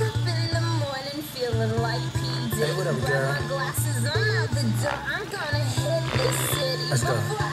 Wake up in the morning feeling like P. Diddy. Hey, what up, girl? Glasses out the door. I'm gonna hit this city. Let's go.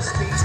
just be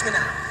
Watch me now.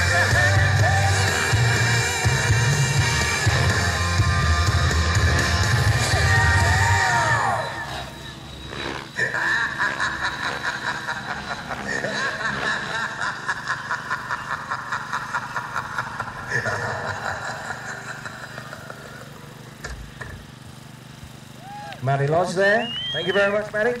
Matty Lodge there. Thank you very much, Matty.